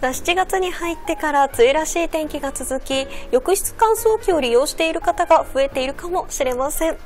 7月に入ってから梅雨らしい天気が続き浴室乾燥機を利用している方が増えているかもしれません。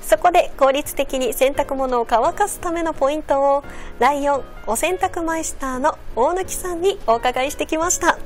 そこで効率的に洗濯物を乾かすためのポイントをライオンお洗濯マイスターの大貫さんにお伺いしてきました。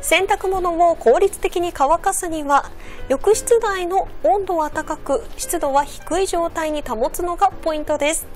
洗濯物を効率的に乾かすには浴室内の温度は高く湿度は低い状態に保つのがポイントです。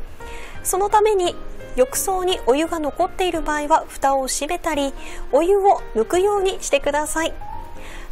そのために浴槽にお湯が残っている場合は蓋を閉めたりお湯を抜くようにしてください。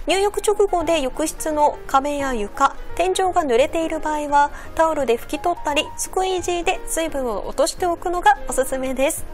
入浴直後で浴室の壁や床天井が濡れている場合はタオルで拭き取ったりスクイージーで水分を落としておくのがおすすめです。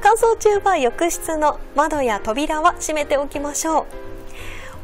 乾燥中は浴室の窓や扉は閉めておきましょう。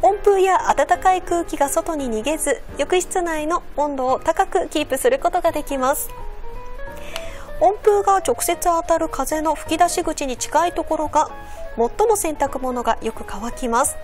温風や暖かい空気が外に逃げず浴室内の温度を高くキープすることができます。温風が直接当たる風の吹き出し口に近いところが最も洗濯物がよく乾きます。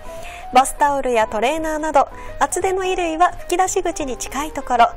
バスタオルやトレーナーなど厚手の衣類は吹き出し口に近いところ。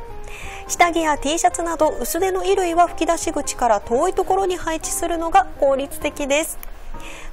下着や T シャツなど薄手の衣類は吹き出し口から遠いところに配置するのが効率的です。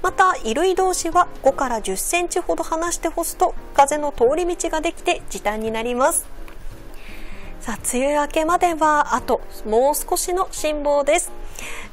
また衣類同士は5から10センチほど離して干すと風の通り道ができて時短になります。さあ梅雨明けまではあともう少しの辛抱です。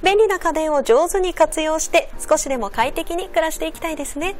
便利な家電を上手に活用して少しでも快適に暮らしていきたいですね。